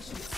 Congratulations.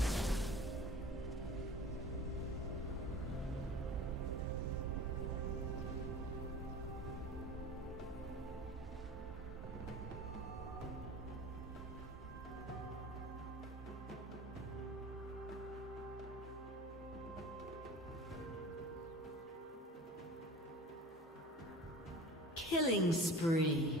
Killing spree.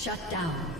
Shut down.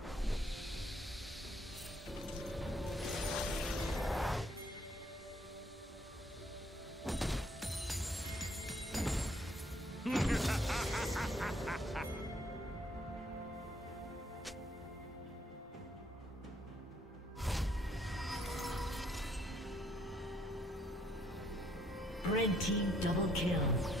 Team double kill.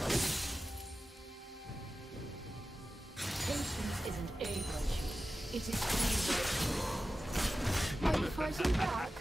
Patience isn't a virtue. It is a virtue. Are you fighting back?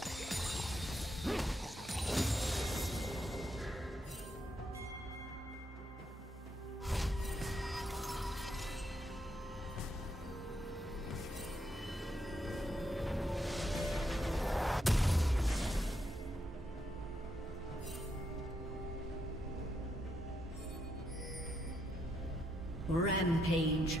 Rampage.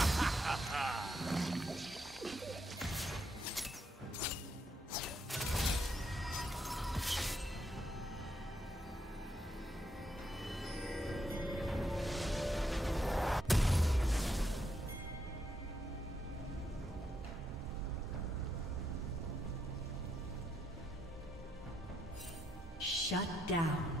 Shut down.